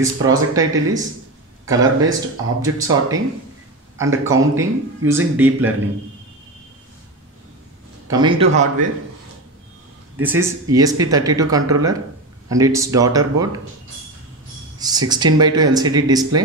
This project title is Color Based Object Sorting and Counting using Deep Learning. Coming to hardware, this is ESP32 controller and its daughter board, 16 by 2 LCD display,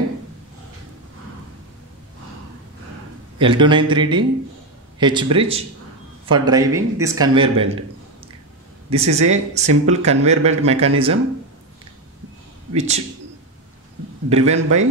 L293D H bridge for driving this conveyor belt. This is a simple conveyor belt mechanism which driven by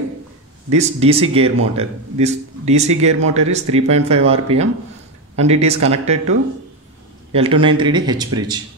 this DC gear motor. This DC gear motor is 3.5 rpm and it is connected to L293D H bridge.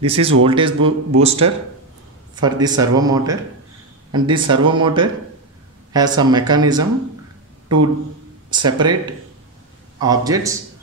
This is voltage bo booster for the servo motor and this servo motor has a mechanism to separate objects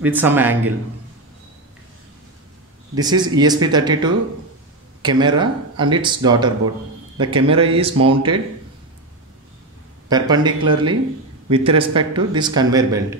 with some angle. This is ESP32 camera and its daughter board. The camera is mounted perpendicularly with respect to this conveyor belt.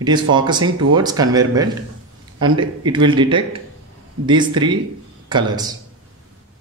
It is focusing towards conveyor belt and it will detect these three colors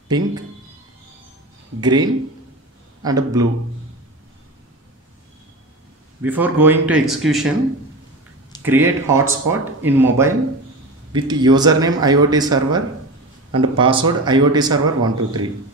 pink, green and blue. Before going to execution, create hotspot in mobile with username IoT server and password IoT server 123.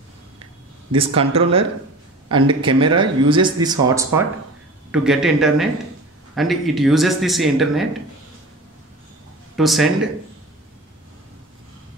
This controller and camera uses this hotspot to get internet and it uses this internet to send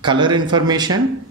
color information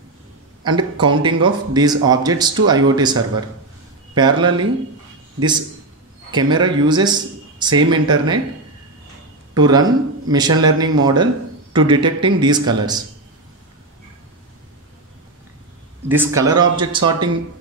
and counting of these objects to IoT server. Parallelly, this camera uses same internet to run machine learning model to detecting these colors. This color object sorting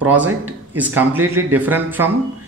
project is completely different from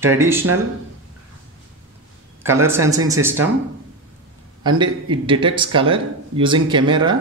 traditional color sensing system and it detects color using camera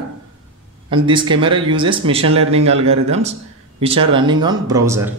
and this camera uses machine learning algorithms which are running on browser.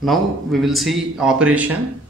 Now we will see operation.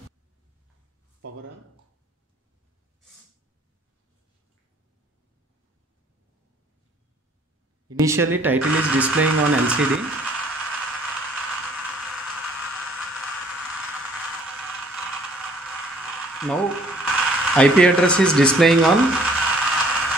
Initially title is displaying on LCD. Now IP address is displaying on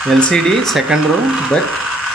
LCD second row that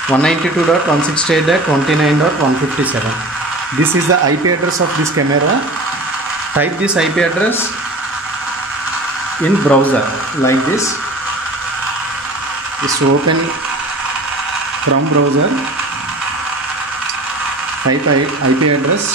192.168.29.157. This is the IP address of this camera. Type this IP address in browser like this. Just open from browser. Type IP address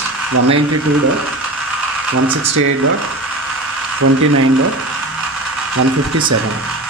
192.168.29.157.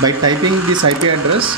By typing this IP address,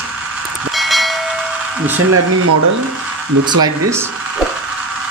machine learning model looks like this.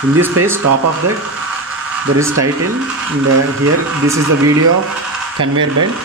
In this page, top of that, there is title. And uh, here, this is the video conveyor belt,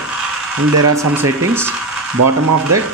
and there are some settings. Bottom of that,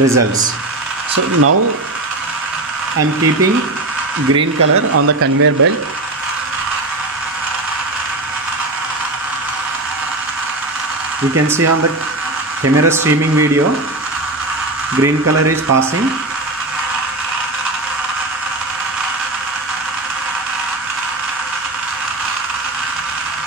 results. So now, I am keeping green color on the conveyor belt. You can see on the camera streaming video green color is passing.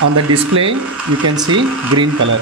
On the display you can see green color.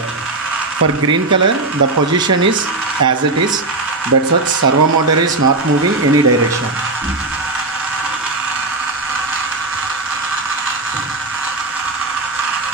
For green color the position is as it is. That's what servo motor is not moving any direction.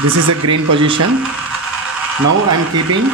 This is a green position now I am keeping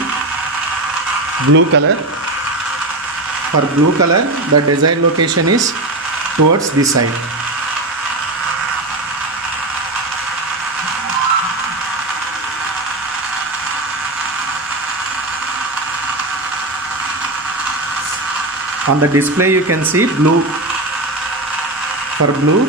blue color. For blue color the desired location is towards this side. On the display you can see blue. For blue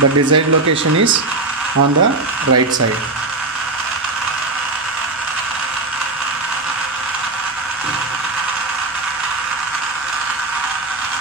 the desired location is on the right side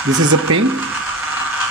this is a pin.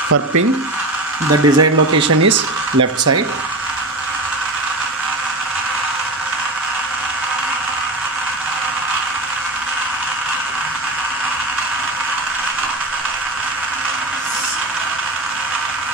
For pin the desired location is left side.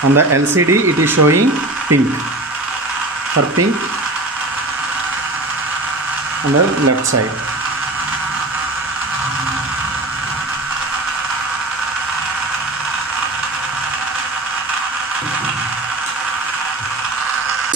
On the LCD it is showing pink for pink on the left side.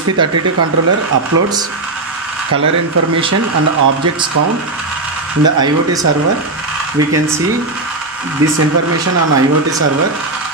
SP32 controller uploads color information and objects count in the IoT server. We can see this information on IoT server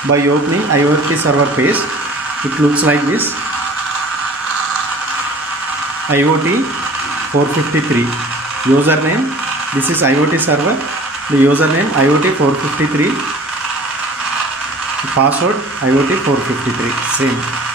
by opening IoT server page. It looks like this. IoT 453 username. This is IoT server. The username IoT 453. Password IoT 453. Same.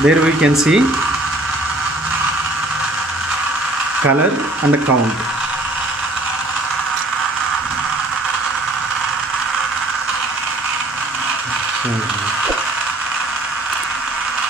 There we can see color and count.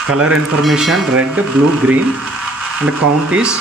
Color information red blue green and count is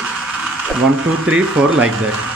1 2 3 4 like that